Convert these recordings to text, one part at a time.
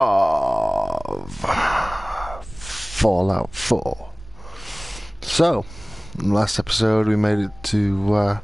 of Fallout 4. So, last episode we made it to uh,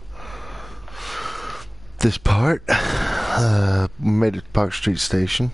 this part. Uh, made it to Park Street Station.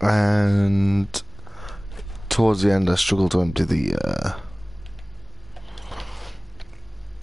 And towards the end I struggled to empty the...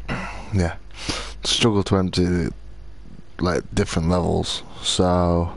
Uh, yeah. Struggled to empty the, like different levels. So...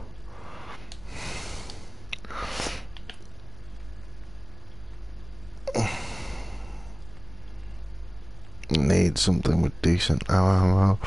need something with decent ammo.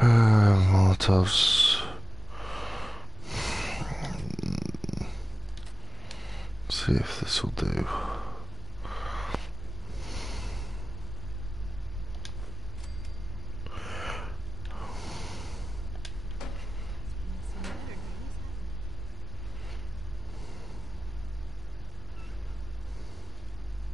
Uh, Molotovs. See if this will do.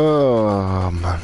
Oh, man.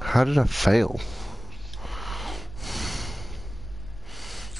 How did I fail?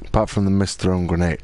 Apart from the missed thrown grenade.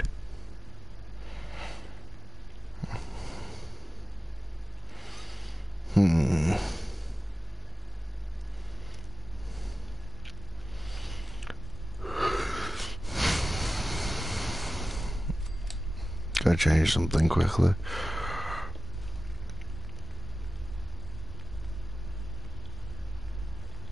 Gotta change something quickly.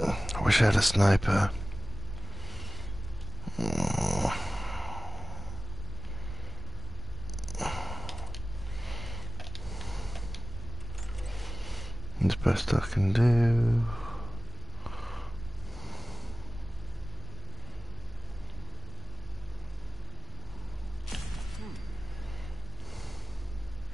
I wish I had a sniper. It's best I can do.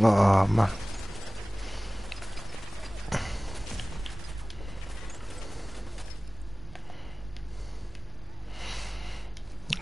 Oh man.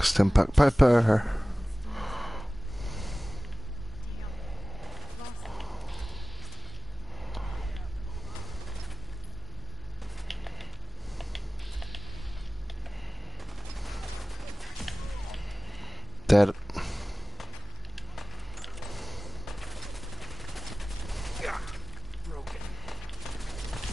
Stimpak Piper.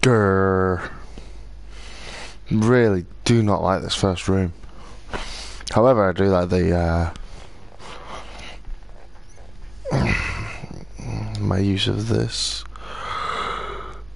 Durr. Really do not like this first room. However, I do like the uh, my use of this.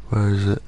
Where is it?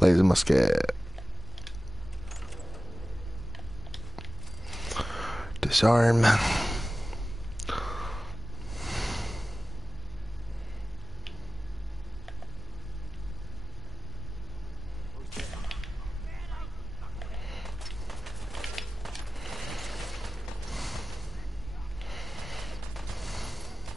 Laser musket. Disarm.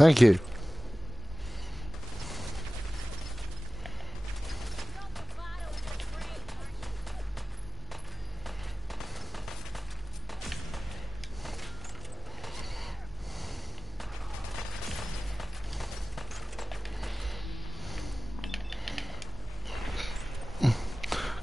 Thank you.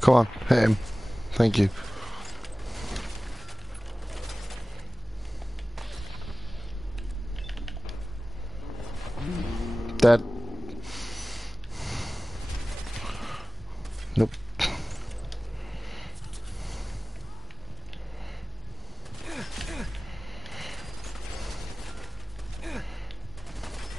Come on, hit him. Thank you.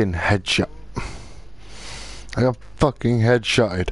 Fucking headshot. I got fucking headshotted.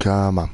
Come on.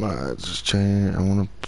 Alright, just change. I want to.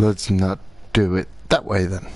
Let's not do it that way then.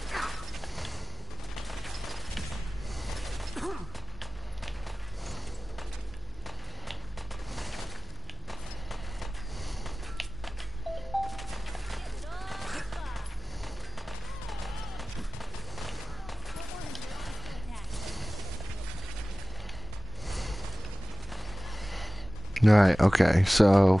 Right, okay, so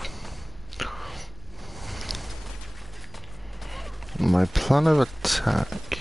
My plan of attack.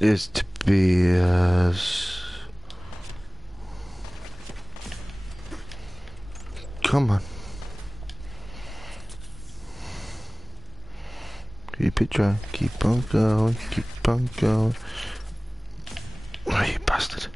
is to be uh, as come on trying keep on going keep on going oh you bastard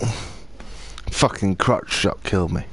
fucking crotch shot killed me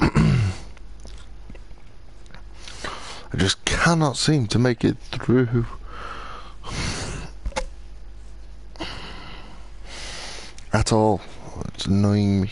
I just cannot seem to make it through. At all. It's annoying me.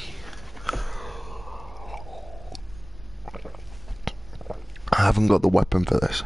Haven't got the weapon for this.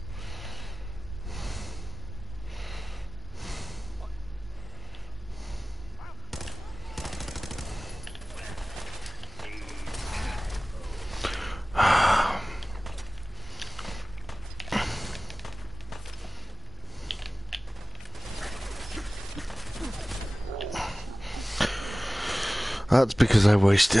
That's because I wasted.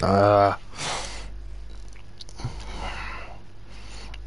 Uh,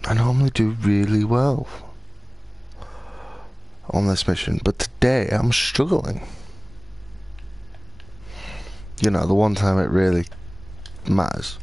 I normally do really well on this mission, but today I'm struggling. You know, the one time it really matters.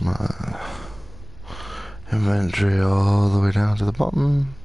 My inventory all the way down to the bottom.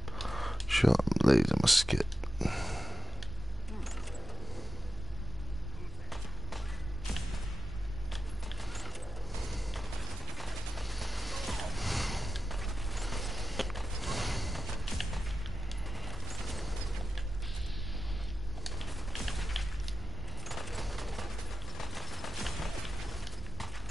Shot laser musket.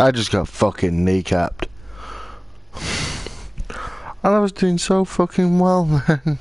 I just got fucking kneecapped. And I was doing so fucking well then.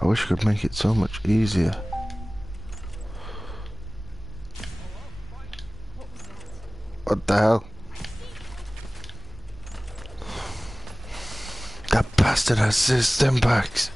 I wish I could make it so much easier. What the hell? That bastard has system packs.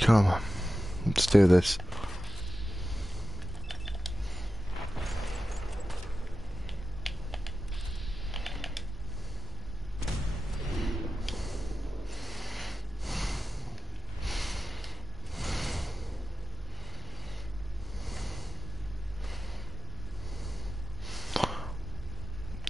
Come on. Let's do this.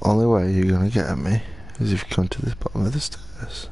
Only way you're gonna get at me is if you come to the bottom of the stairs.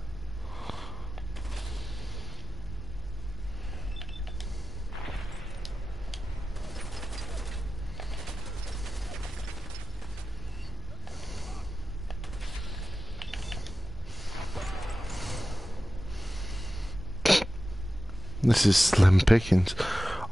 This is slim pickings,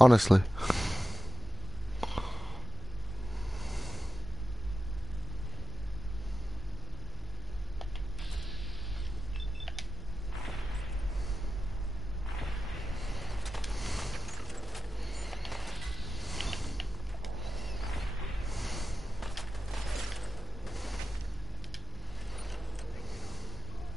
honestly.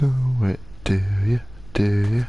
Know it? Do you? Do you?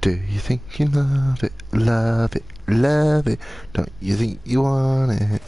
Do you think you love it? Love it, love it. Don't you think you want it?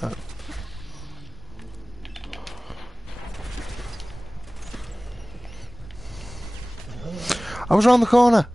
I was around the corner.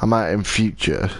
I might in future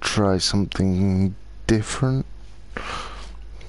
try something different.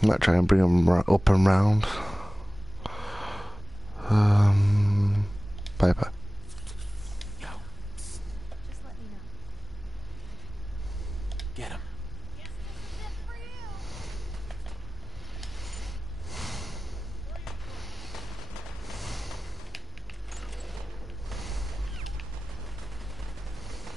Might try and bring them up and round. Um,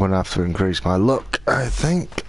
I'm gonna have to increase my luck, I think.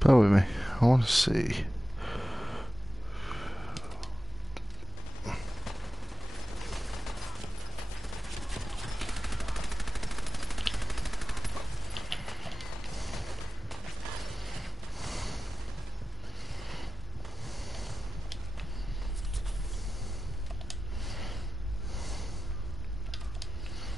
Bear with me. I want to see.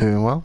Doing well.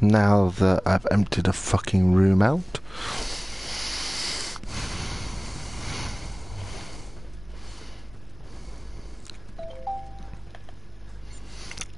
Now that I've emptied a fucking room out.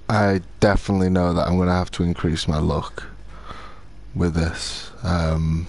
I definitely know that I'm going to have to increase my luck with this. Um,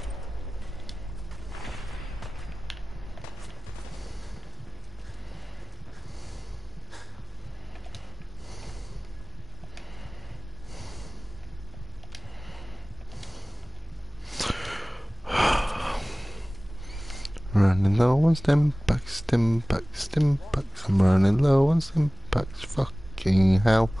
Running low on stim packs, stim packs, stim packs. I'm running low on stim packs. Fucking hell.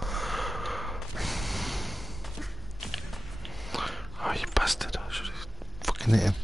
Oh, you bastard. I should have fucking hit him.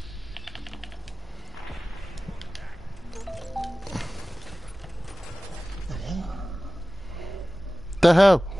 The hell?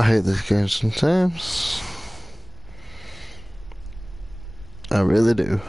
I hate this game sometimes. I really do.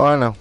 Oh, I know.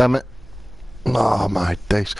Damn it. Oh days.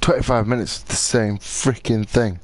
25 minutes is the same freaking thing.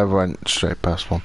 I went straight past one.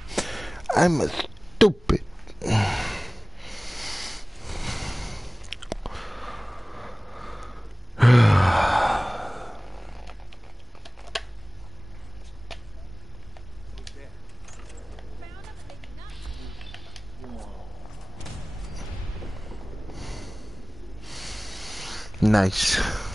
I'm a stupid. nice.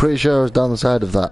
Pretty sure I was down the side of that.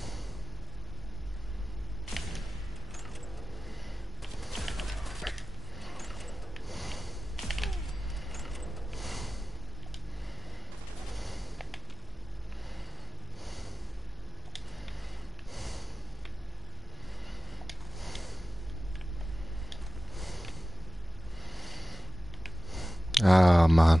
Ah, oh, man.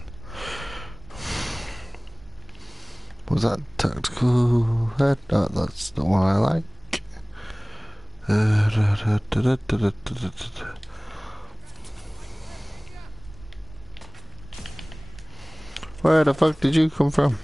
Was that tactical uh, head? Oh, that's the one I like. Where the fuck did you come from?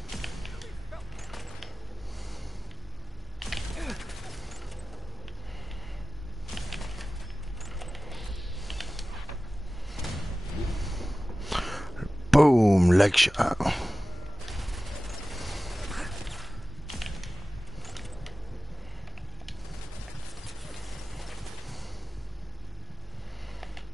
picture.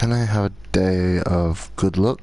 Can I have a day of good luck?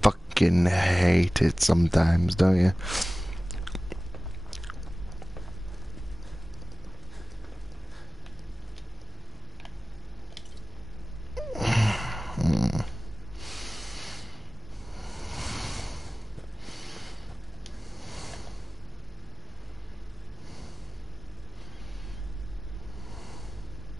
Fucking hate it sometimes, don't you?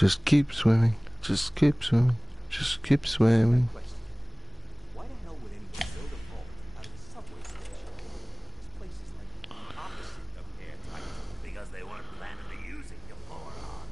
Just keep swimming. Just keep swimming. Just keep swimming. Question. Why the hell would anyone build a vault out of a subway station? This place is like the opposite of airtight. Because they weren't planning to use it, you moron.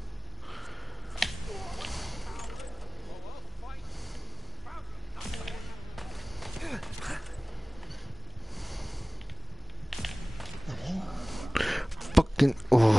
Fucking. Oh.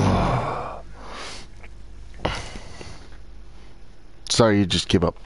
You just give up.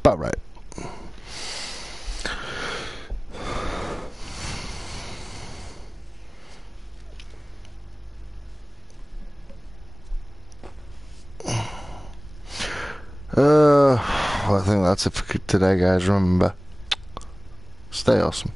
About right. Uh, well, I think that's it for today, guys. Remember, stay awesome.